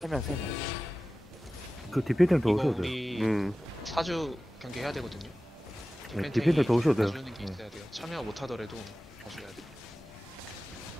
세명 세명 그 디펜탱 더 이거 오셔도 돼요. 우리 음. 사주 경계 해야 되거든요. 네, 디펜탱 더 오셔도 돼요. 봐주는 게 네. 있어야 돼요. 참여 못 하더라도 봐줘야 돼.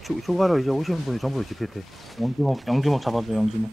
추, 추가로 이제 오시는 분이 전부 디펜탱. 영지목 영지목 잡아줘 영지목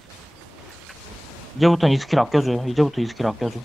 이제부터는 E 스킬 아껴줘요 이제부터 E 스킬 아껴줘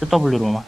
QW로만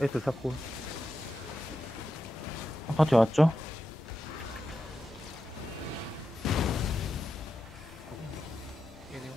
S 샀고. 한 파티 왔죠?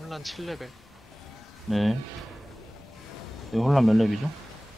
혼란 7레벨. 네. 여기 혼란 몇 렙이죠?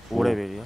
5레벨이요?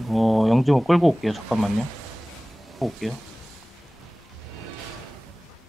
이거 영지목 끌고 올게요. 잠깐만요. 끌고 올게요.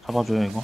잡아줘요 이거.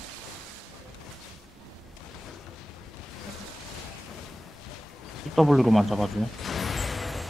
QW로만 잡아줘요.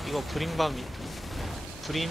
이거 브림밤이 브린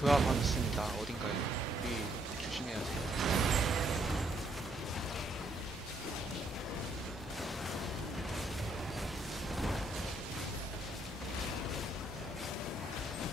그아방 있습니다. 어딘가에. 우리 조심해야 돼요.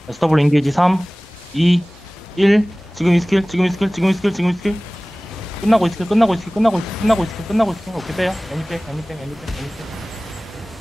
SW engage 3, 2, 1. 지금 E 스킬, 지금 E 스킬, 지금 E 스킬, 지금 E 스킬. 끝나고 E 스킬, 끝나고 E 스킬, 끝나고 E 스킬, 끝나고 E 스킬, 끝나고 E 스킬. 오케이, 빼요. 애니백, 애니백, 애니백, 애니백.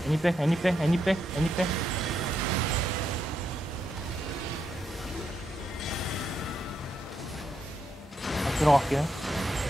애니백, 애니백, 애니백, 애니백. 들어갈게요.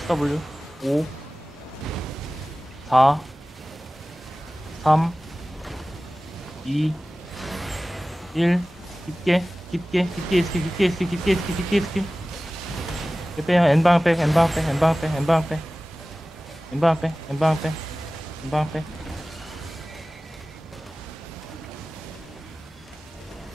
SW 5 4 3 2 1 깊게 깊게 깊게 스킬 깊게 스킬 깊게 스킬 깊게 스킬 빼요 N방 back N방 back N방 back N방 back N방 back N방 back N방 back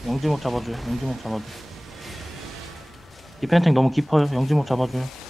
영지목 잡아줘요 영지목 잡아줘 디펜탱 너무 깊어요 영지목 잡아줘요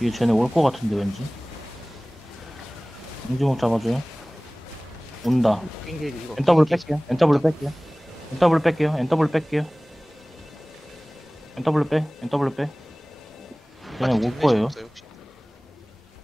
이게 쟤네 올 것 같은데 왠지 영지목 잡아줘요 온다 인게이지 이거. NW. 뺄게요. NW 뺄게요. NW 뺄게요. NW 뺄게요. NW 빼. NW 빼. 쟤네 올 거예요.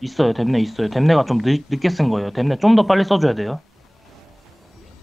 있어요. 댐네 있어요. 댐네가 좀 늦, 늦게 쓴 거예요. 댐네 좀 더 빨리 써줘야 돼요.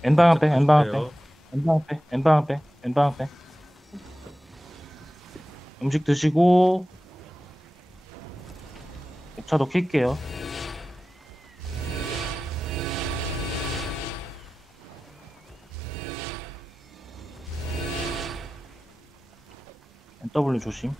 N방향 빼. N방향 빼. N방향 빼. N방향 빼. N방향 빼. 음식 드시고 옥차도 킬게요. NW 조심.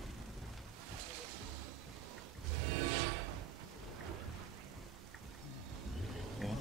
네.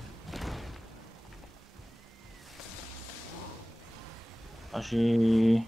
다시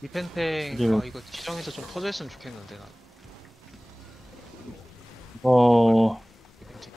디펜탱 이제- 아 이거 지정해서 좀 퍼져있으면 좋겠는데 나. 디펜탱.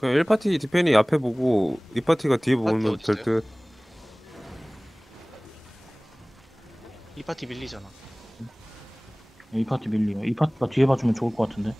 그냥 1파티 디펜이 앞에 보고 2파티가 뒤에 보면 어디 될? 듯. 2파티 melee잖아. 2파티 melee요. 2파티가 뒤에 봐주면 좋을 것 같은데.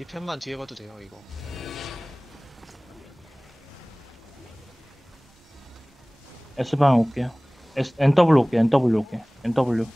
디펜만 뒤에 봐도 돼요 이거. S 방향 올게요. S NW 올게. NW 올게. NW.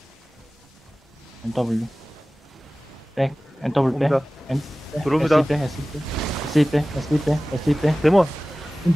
NW. back. NW 빼. 옵니다. N 빼. 들어옵니다. S 빼. S 빼. S 빼. S 빼. S 빼. demon.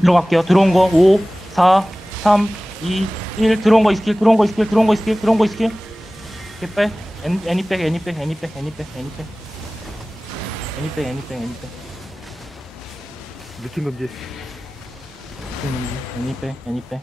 들어갈게요. 들어온 거 5, 4, 3, 2, 1 들어온 거 스킬 들어온 거 스킬 들어온 거 스킬 들어온 거 스킬 이렇게 빼 NE NE back NE back NE back NE back NE back NE back NE back NE back 미팅 금지. 애니 백 애니 백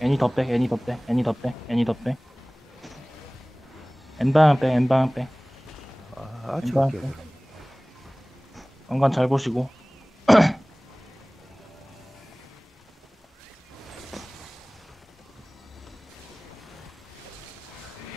애니 더백 애니 더백 애니 더백 애니 더백 엠방 백 엠방 백 아, N방 올게요. back 왕관 잘 보시고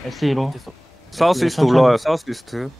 SE로 South East 천천히. 올라와요. South East.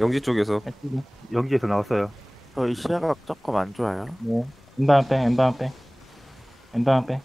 영지 쪽에서. SE로 연기에서 나왔어요. 저희 시야가 조금 안 좋아요 네. N방 빼, N방 빼. N방 빼.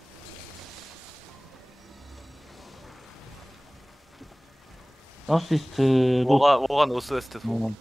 Southeast로 뭐가 뭐가 Northwest 소 어,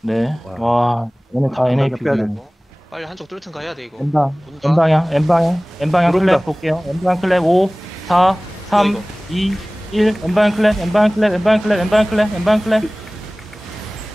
네. 와. 와, 얘네 다 NAP 빼야 돼. 네 어? 빨리 한쪽 뚫든가 해야 돼 이거. 엠방, 온다. 엠방향, 엠방향, 엠방향 들어온다. 클랩 볼게요. 엠방 클랩 5, 4, 3, 이거. 2, 1 엠바인 클랩 엠바인 클랩 엠바인 클랩 엠바인 클랩 엠바인 클랩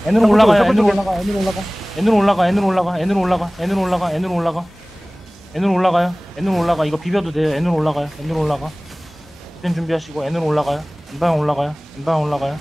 N으로 올라가요 N으로 올라가 N으로 올라가 N으로 올라가 N으로 올라가 N으로 올라가 N으로 올라가 N으로 올라가 N으로 올라가요 N으로 올라가 이거 비벼도 돼요 N으로 올라가요 N으로 올라가 준비하시고 N으로 올라가요 N방 올라가요? N방 올라가요?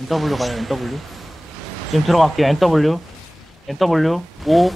NW 가요 NW 지금 들어갈게요 NW NW 5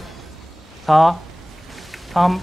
4 3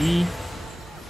2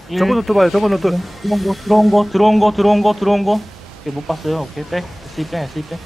1 저거 노트 봐요 저거 노트. 들어온 거 들어온 거 들어온 거 들어온 거 들어온 거. 오케이 못 봤어요. 오케이 back. SE 빼 SE 빼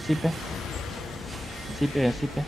SE 빼 SE 빼 SE 빼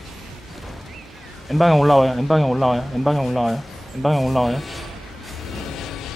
N방향 올라와요 N방향 올라와요 N방향 올라와요 N방향 올라와요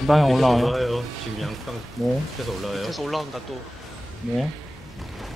N방향 올라와요 올라와요. 지금 N방 네 밑에서 올라와요. 밑에서 올라온다 또 네.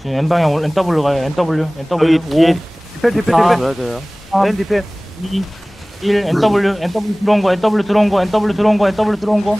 지금 N방향 올 NW 가요 NW NW 저희 뒤에 5 디펜 디펜 아. 디펜 줘야 돼요. 3엔 디펜 2 1 NW NW 들어온 거 NW 들어온 거 NW 들어온 거 NW 들어온 거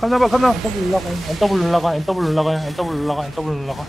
칸나봐 칸나 NW 올라가요 NW 올라가 NW 올라가요 NW 올라가 NW 올라가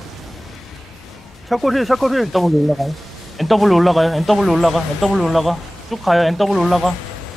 샤코힐 샤코힐 NW 올라가요. NW 올라가요. NW 올라가. NW 올라가. 쭉 가요. NW 올라가.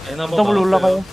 N 한번 NW 올라가요.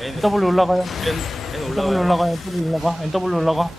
N, NW 올라가요. N, N NW 올라와요. 올라가요. NW 올라가. NW 올라가.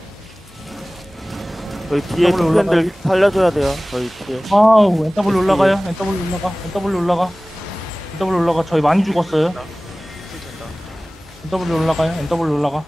저희 뒤에 더블 올라가요. 팀팬들 살려줘야 돼요. 저희 뒤에. 와우. NW 올라가요. NW 올라가. NW 올라가. NW 올라가. 저희 많이 죽었어요. NW 올라가요. NW 올라가.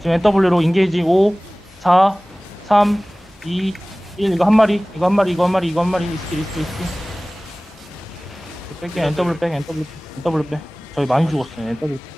지금 NW로 engage 5, 4, 3, 2, 1. 이거 한 마리. 이거 한 마리. 이거 한 마리. 이거 한 마리. E스킬, E스킬, E스킬. 뺄게요. NW back, NW back, NW back. 저희 많이 죽었어요. NW back.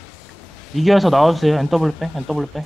이기에서 나와주세요. NW back, NW back.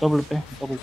NW 백, NW 백.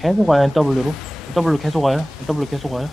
계속 가요. NW로. NW 계속 가요. NW 계속 가요.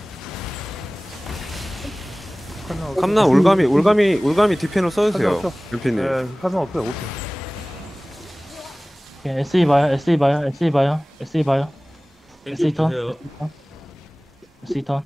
캄나 올가미 올가미 올가미 디펜을 써주세요. 뱀피님. 예 칸나 없어요 오케이 오케이, SE 봐요. SE 봐요. SE 봐요. SE 봐요. SE 턴. SE 턴.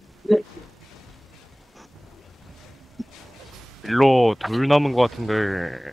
일로 둘 남은 것 같은데.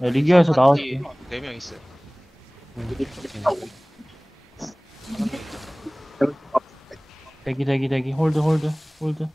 네, 리기아에서 나와주세요. 4명 있어요. 대기 대기 대기. hold hold hold.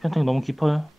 편택 너무 깊어요.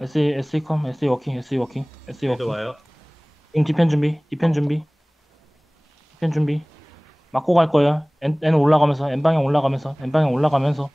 SE SE come SE walking SE walking SE N walking. 와요. 지금 디펜 준비 디펜 준비. 디펜 준비 맞고 갈 거예요. N, N 올라가면서 N 방향 올라가면서 N 방향 올라가면서.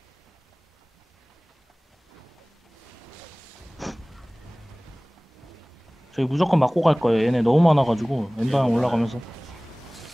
저희 무조건 맞고 갈 거예요. 얘네 너무 많아가지고 N 방향 올라가면서.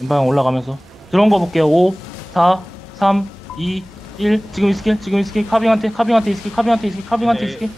N 방향 올라가면서. 들어온 거 볼게요. 5 4 3 2 1 지금 E 스킬 지금 E 스킬. 카빙한테 카빙한테 이 스킬 카빙한테 이 스킬 카빙한테 이 네. 스킬.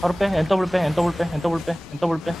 바로 빼. NW 빼 NW 빼 NW 빼 NW 빼.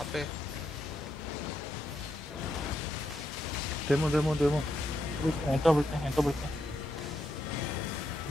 앞에 demon demon demon NW 빼, NW 빼.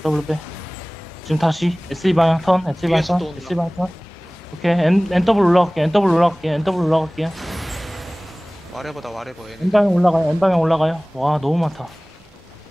NW 빼. 지금 다시 SE 방향 turn, SE 방향 위에서 turn, 또 온다. SE 방향 turn. 오케이, N, NW 올라갈게, NW 올라갈게, NW 올라갈게. 와레버다 와레버 얘네 N 방향 올라가요, N 방향 올라가요. 와, 너무 많다.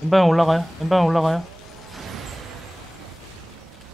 N 방향 올라가요, N 방향 올라가요.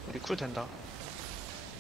우리 쿨 된다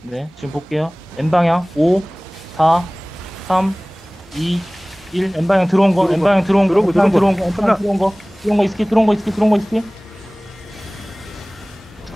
네, 지금 볼게요. N 방향 5, 4, 3, 2, 1. N 방향 들어온 거, 들어온 N 거, 방향 들어온 거, 들어온 거, N 방향 들어온 들어온 거, N 거. 들어온 거, 들어온 거 E스킬, 들어온 거 E스킬, 들어온 거 E스킬.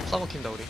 싸먹힌다 우리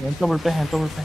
NW 빼, NW 빼.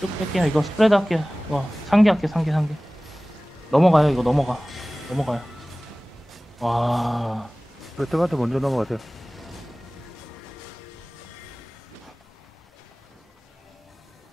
쭉 뺄게요. 이거 spread 할게요. 와, 상계 할게, 상계, 상계. 넘어가요, 이거 넘어가. 넘어가요. 와, 베트한테 먼저 넘어가세요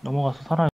넘어가서 살아요.